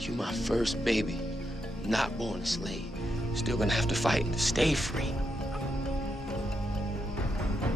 You my first baby, not born a slave. Still gonna have to fight to stay free.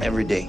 Every day,